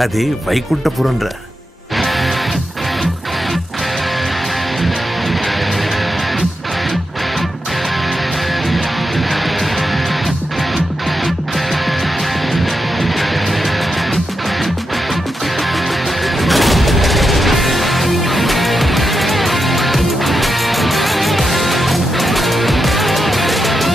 அது வைகுண்டபுரன்ற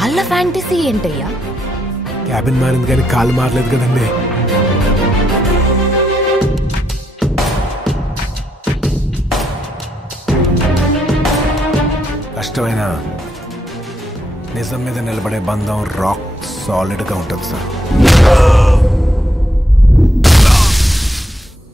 వాళ్ళ ఫ్యాంటసీ ఏంటయ్యా? క్యాబిన్ మారింది కానీ కాలు మారలేదు కదండి. కష్టమైన నిజం మీద నిలబడే బంధం రాక్ సాలిడ్గా ఉంటుంది సార్.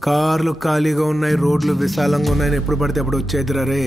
కార్లు ఖాళీగా ఉన్నాయి రోడ్లు విశాలంగా ఉన్నాయని ఎప్పుడు పడితే అప్పుడు వచ్చేదిరా రే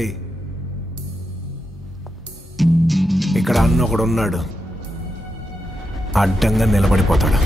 ఇక్కడ అన్న ఒకడు ఉన్నాడు అడ్డంగా నిలబడిపోతాడు.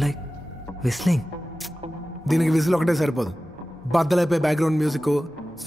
Like whistling. దీనికి విజిల్ ఒకటే సరిపోదు. బద్దలైపోయి బ్యాక్గ్రౌండ్ మ్యూజిక్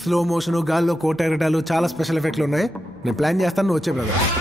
స్లో మోషన్ గాల్లో కోట ఎగటాలు చాలా స్పెషల్ ఎఫెక్ట్లు ఉన్నాయి. నేను ప్లాన్ చేస్తాను నువ్వు వచ్చే brother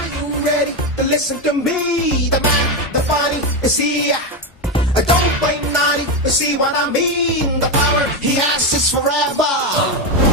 listen to me? The man, the funny is here. Uh, Don't play naughty, you see what I mean? The power he has is forever.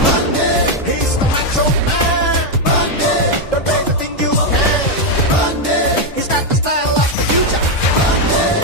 Monday, he's the macho man. Monday, don't do anything you can. Monday, he's got the style of the future. Monday,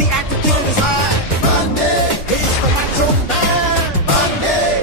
the attitude is high. Monday, he's the macho man. Monday.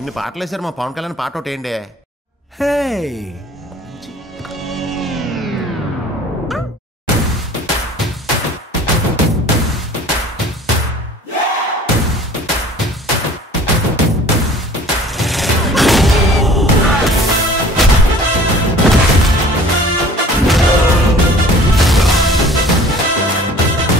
ఇన్ని పాటలు వేశారు మా పవన్ కళ్యాణ్ పాట ఒకటి ఏంటి హే